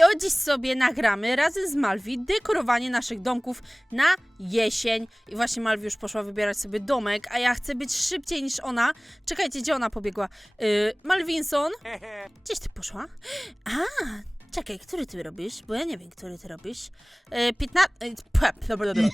Serio, dziś sobie nagramy razem z Malwi dekorowanie naszych domków na jesień. I właśnie Malwi już poszła wybierać sobie domek, a ja chcę być szybciej niż ona. Czekajcie, gdzie ona pobiegła? Yy, Malwinson? Gdzieś ty poszła? A, czekaj, który ty robisz? Bo ja nie wiem, który ty robisz. Piętna... Yy, pep, dobra, dobra.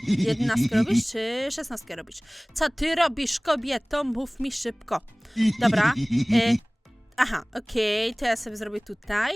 Robisz, czy szesnastkę robisz? Co ty robisz, kobieto? Mów mi szybko. Dobra. Yy, aha, okej, to ja sobie zrobię tutaj.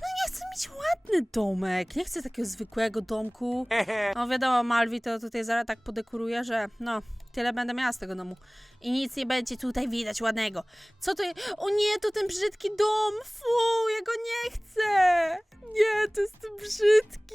No ja chcę mieć ładny domek. Nie chcę takiego zwykłego domku. No wiadomo, Malwi to tutaj zaraz tak podekoruje, że no, tyle będę miała z tego domu. I nic nie będzie tutaj widać ładnego. Co to jest? O nie, to ten brzydki dom! Fu, ja go nie chcę! Nie, to jest brzydki!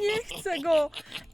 Nie chcę go!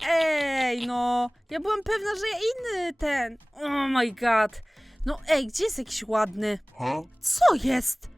Ej, no! Ja byłam pewna, że ja inny ten. Oh my god! No ej, gdzie jest jakiś ładny? Co jest?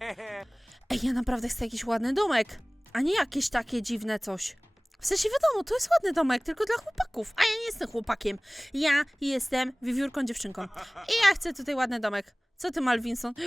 Ej, ja naprawdę chcę jakiś ładny domek, a nie jakieś takie dziwne coś. W sensie wiadomo, to jest ładny domek, tylko dla chłopaków, a ja nie jestem chłopakiem. Ja jestem wiewiórką dziewczynką. I ja chcę tutaj ładny domek. Co ty, Malwinson?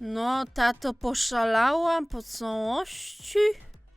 No, tato, poszalałam po całości.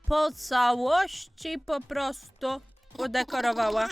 Po całości po prostu udekorowała.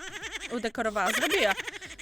Udekorowała, zrobiła.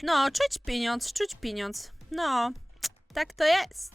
No, czuć pieniądz, czuć pieniądz. No, tak to jest.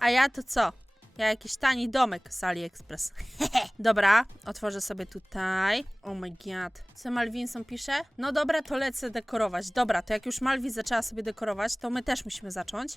A ja to co? Ja jakiś tani domek z AliExpress. dobra, otworzę sobie tutaj. Oh my god. Co Malwinson pisze? No dobra, to lecę dekorować. Dobra, to jak już Malwi zaczęła sobie dekorować, to my też musimy zacząć.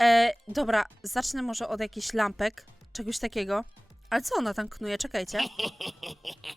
E, dobra, zacznę może od jakichś lampek, czegoś takiego. Ale co ona tam knuje? Czekajcie.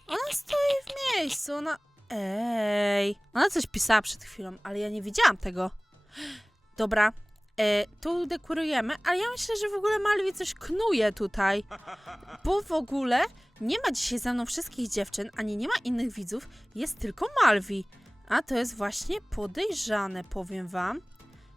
Ona stoi w miejscu, ona... Ej, ona coś pisała przed chwilą, ale ja nie widziałam tego. Dobra, E, tu dekorujemy, ale ja myślę, że w ogóle Malwi coś knuje tutaj. Bo w ogóle nie ma dzisiaj ze mną wszystkich dziewczyn, ani nie ma innych widzów, jest tylko Malwi. A to jest właśnie podejrzane, powiem wam.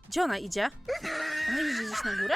Gdzie ona idzie? Ona idzie gdzieś na górę?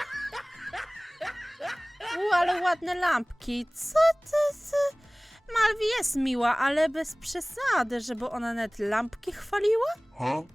U, ale ładne lampki. Co to za... Malwi jest miła, ale bez przesady, żeby ona nawet lampki chwaliła?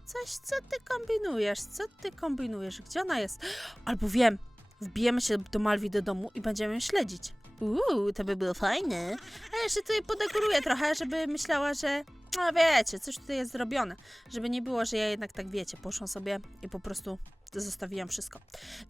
Coś, co ty kombinujesz? Co ty kombinujesz? Gdzie ona jest? Albo wiem, wbijemy się do Malwi do domu i będziemy ją śledzić. Uuu, to by było fajne. A jeszcze tutaj podekoruję trochę, żeby myślała, że no wiecie, coś tutaj jest zrobione. Żeby nie było, że ja jednak tak wiecie, poszłam sobie i po prostu zostawiłam wszystko.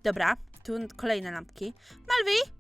Dobra, tu kolejne lampki. Malwi,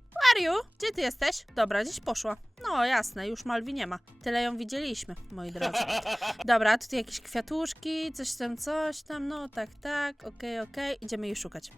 you? Gdzie ty jesteś? Dobra, gdzieś poszła. No jasne, już Malwi nie ma. Tyle ją widzieliśmy, moi drodzy. Dobra, tutaj jakieś kwiatuszki, coś tam, coś tam, no tak, tak, okej, okej, idziemy jej szukać.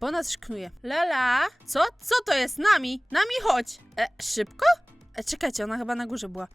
Bo ona coś knuje. Lala! Co? Co to jest? Nami! Nami chodź! E, szybko? E, czekajcie, ona chyba na górze była.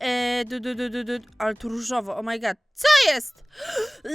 E, du, du, du, du, du, ale tu różowo, oh my god. Co jest? E,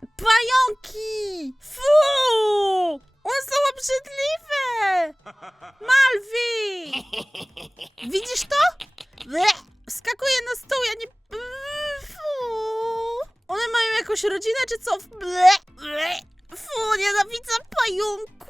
pająki! Fu! One są obrzydliwe! Malwi! Widzisz to? Skakuje na stół, ja nie... One mają jakąś rodzinę, czy co? Fu, nienawidzę pająków!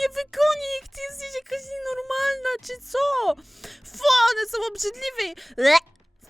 Nie wygonię ich, ty jesteś jakaś nienormalna, czy co? Fu, one są obrzydliwe!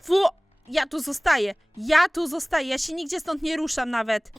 Fu! Ja tu zostaję, ja tu zostaję, ja się nigdzie stąd nie ruszam nawet.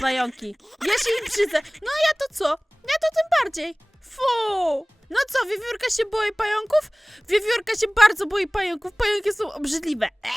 Pająki. Ja się im brzydzę. No a ja to co? Ja to tym bardziej. Fu! No co, wiewiórka się boi pająków? Wiewiórka się bardzo boi pająków. Pająki są obrzydliwe. E!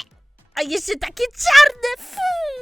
A jeszcze takie czarne! Fu!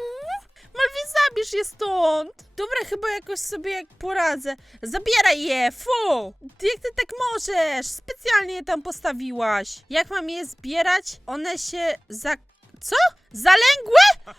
Malwin, zabierz je stąd! Dobra, chyba jakoś sobie jak poradzę. Zabieraj je! Fu! Jak ty tak możesz? Specjalnie je tam postawiłaś. Jak mam je zbierać? One się za... Co? Zalęgłe?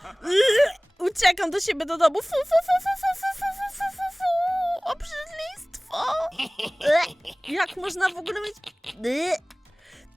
Uciekam do siebie do domu. Fu, fu, fu, fu, fu, fu, fu. Obrzydlistwo. Ugh, Jak można w ogóle mieć... Ugh,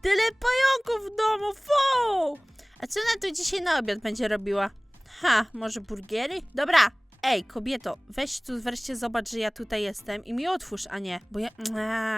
Tyle pająków w domu, fu! A co ona tu dzisiaj na obiad będzie robiła? Ha, może burgery? Dobra, ej, kobieto, weź tu wreszcie zobacz, że ja tutaj jestem i mi otwórz, a nie, bo ja...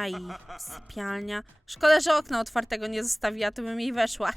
Aj, sypialnia. Szkoda, że okna otwartego nie zostawiła, to bym jej weszła.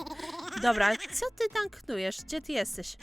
Dobra, co ty tam knujesz? Gdzie ty jesteś?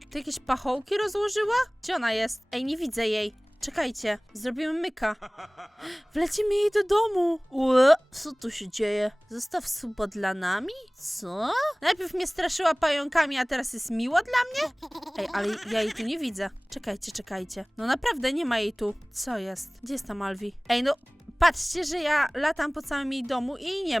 Ty jakieś pachołki rozłożyła? Gdzie ona jest? Ej, nie widzę jej. Czekajcie, zrobimy myka. Wlecimy jej do domu. Ue, co tu się dzieje? Zostaw suba dla nami? Co? Najpierw mnie straszyła pająkami, a teraz jest miła dla mnie? Ej, ale ja jej tu nie widzę. Czekajcie, czekajcie. No naprawdę nie ma jej tu. Co jest? Gdzie jest ta Malwi? Ej, no Patrzcie, że ja latam po całym jej domu i jej nie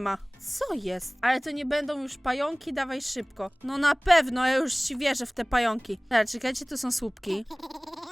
ma. Co jest? Ale to nie będą już pająki, dawaj szybko. No na pewno, ja już ci wierzę w te pająki. Ale czekajcie, tu są słupki.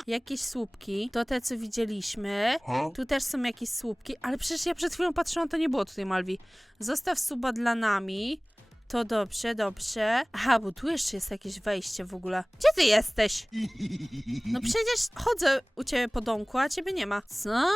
Jakieś słupki. To te, co widzieliśmy. Tu też są jakieś słupki, ale przecież ja przed chwilą patrzyłam, to nie było tutaj Malwi. Zostaw suba dla nami. To dobrze, dobrze. Aha, bo tu jeszcze jest jakieś wejście w ogóle. Gdzie ty jesteś? No przecież chodzę u ciebie po domku, a ciebie nie ma. Co?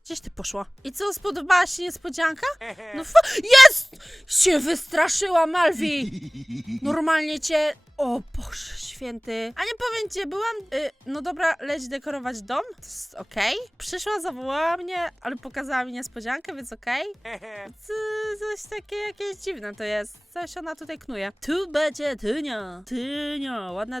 Gdzieś ty poszła? I co, spodobała się niespodzianka? No fa- Jest! Się wystraszyła, Malwi! Normalnie cię... O Boże święty. A nie powiem ci, byłam... Y, no dobra, leć dekorować dom. To jest okej. Przyszła, zawołała mnie, ale pokazała mi niespodziankę, więc okej. Co, coś takie jakieś dziwne to jest. Coś ona tutaj knuje. Tu będzie dynia. Dynia, ładna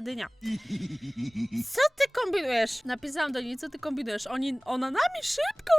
dynia. Co ty kombinujesz? Napisałam do niej, co ty kombinujesz? Oni, ona nami szybko.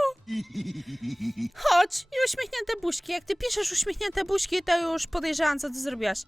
Chodź i uśmiechnięte buźki. Jak ty piszesz uśmiechnięte buźki, to już podejrzewam, co ty zrobiłaś.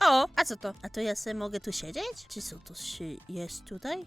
O, a co to? A to ja sobie mogę tu siedzieć? Czy co to się jest tutaj?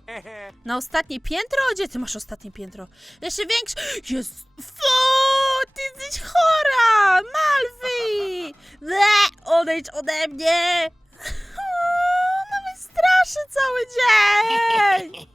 Na ostatnie piętro? Gdzie ty masz ostatnie piętro? Jeszcze większe. Jest. Fu, ty jesteś chora! Malwi! Le, odejdź ode mnie! Ona mnie straszy cały dzień!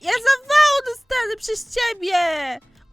Ja zawału dostanę przez ciebie!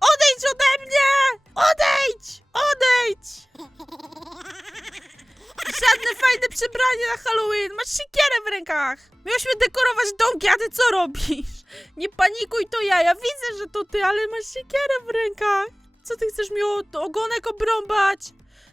Odejdź ode mnie! Odejdź! Odejdź! Żadne fajne przebranie na Halloween! Masz siekierę w rękach! Miałyśmy dekorować domki, a ty co robisz? Nie panikuj, to ja. Ja widzę, że to ty, ale masz siekierę w rękach. Co ty chcesz mi o- ogonek obrąbać?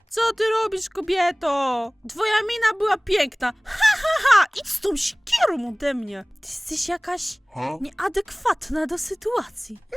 Co ty robisz, kobieto? Twoja mina była piękna. Ha, ha, ha! Idź z tą siekierą ode mnie. Ty jesteś jakaś nieadekwatna do sytuacji.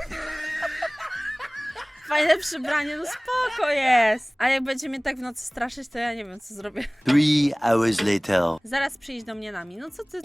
Fajne przybranie, no spoko jest. A jak będzie mnie tak w nocy straszyć, to ja nie wiem, co zrobię. Three hours later. Zaraz przyjdź do mnie nami. No co ty...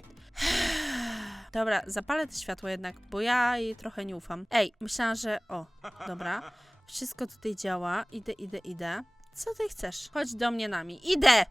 Dobra, zapalę to światło jednak, bo ja jej trochę nie ufam. Ej, myślałam, że... O, dobra. Wszystko tutaj działa. Idę, idę, idę. Co ty chcesz? Chodź do mnie nami. Idę!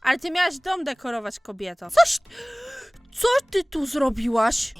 Ale ty miałaś dom dekorować, kobieto. Coś... Co ty tu zrobiłaś?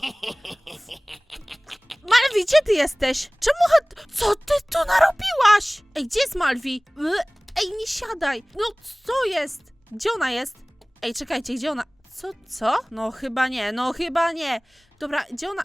Malwi, gdzie ty jesteś? Czemu... Co ty tu narobiłaś? Ej, gdzie jest Malwi? Y, Ej, nie siadaj! No, co jest? Gdzie ona jest? Ej, czekajcie, gdzie ona... Co, co? No chyba nie, no chyba nie. Dobra, gdzie ona...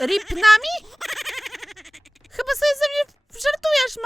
Rip nami? Chyba sobie ze mnie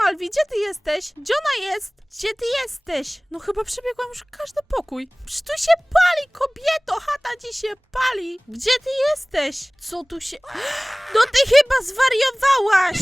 Malwi. Gdzie ty jesteś? Gdzie ona jest? Gdzie ty jesteś? No chyba przebiegłam już każdy pokój. Przecież tu się pali, kobieto! Chata ci się pali! Gdzie ty jesteś? Co tu się... No ty chyba zwariowałaś!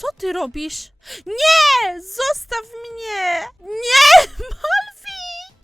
Co ty robisz? Nie! Zostaw mnie! Nie! Malwi!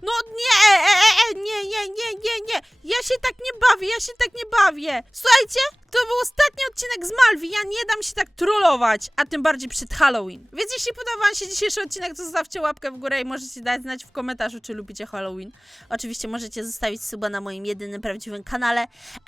No nie! E, e, e, nie, nie, nie, nie, nie! Ja się tak nie bawię, ja się tak nie bawię! Słuchajcie, to był ostatni odcinek z Malwi, ja nie dam się tak trollować, a tym bardziej przed Halloween. Więc jeśli podobał się dzisiejszy odcinek, to zostawcie łapkę w górę i możecie dać znać w komentarzu, czy lubicie Halloween. Oczywiście możecie zostawić suba na moim jedynym prawdziwym kanale,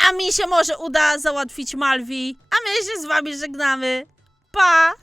a mi się może uda załatwić Malwi, a my się z wami żegnamy. Pa!